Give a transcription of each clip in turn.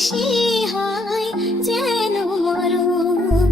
নিশিহায় হয় যেন মরণ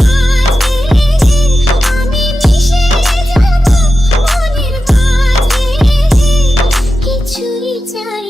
মাঝে আমি মিশে যাব মনের কিছুই চাই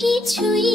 কিছুই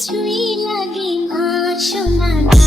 কিছুই লাগে না শোনা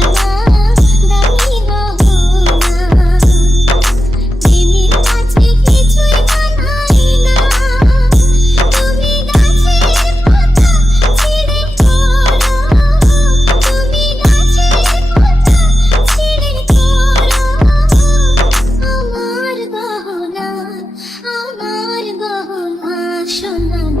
Remember.